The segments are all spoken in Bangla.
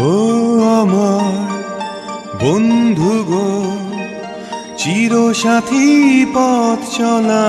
ও আমার বন্ধু গো, চিরসাথী পথ চলা।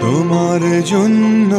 তোমার জন্য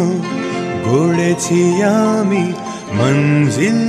গড়েছি আমি মঞ্জিল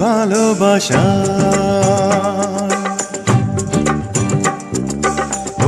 ভালোবাসা।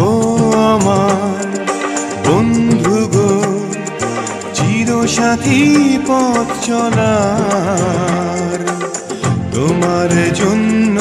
ও আমার বন্ধু গো, চিরসাথী পথ চলার। তোমার জন্য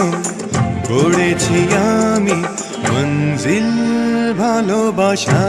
গড়েছি আমি মঞ্জিল ভালোবাসা।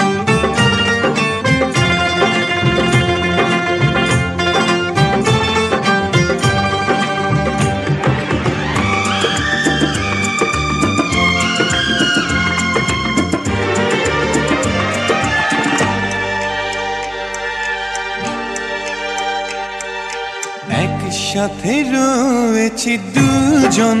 একসাথে রয়েছি দুজন।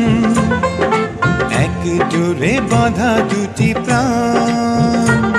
এক জোরে বাঁধা দুটি প্রাণ।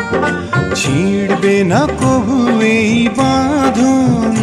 ছিড়বে না কবু এই বাঁধন।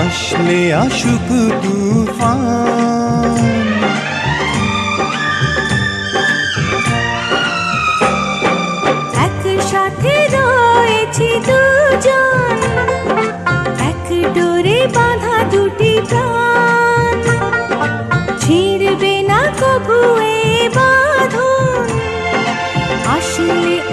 আসলে আসুক তুফান। একসাথে রয়েছি দুজন।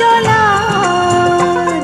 চলার।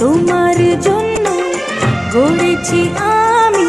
তোমার জন্য গড়েছি আমি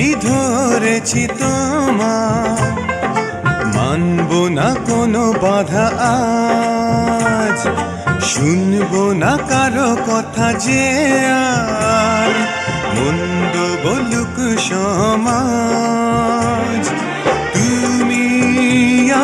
দুটি ধরেছি তোমার। মানব না কোনো বাধা আজ, শুনব না কারও কথা যে আর। মন্দ বলুক সমাজ, তুমি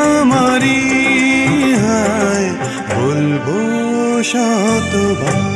আমারি হায়, বলব শতবার।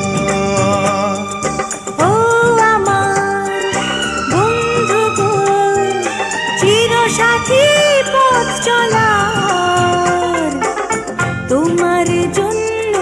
তোমার জন্য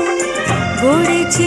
গড়েছি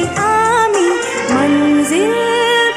আমি মঞ্জিল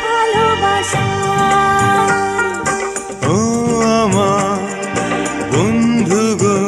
ভালোবাসা। ও আমার বন্ধু গো,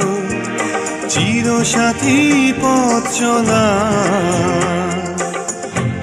চিরসাথী পথ চলা।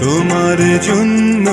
তোমার জন্য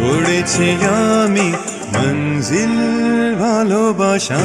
গড়েছি আমি মঞ্জিল ভালোবাসা।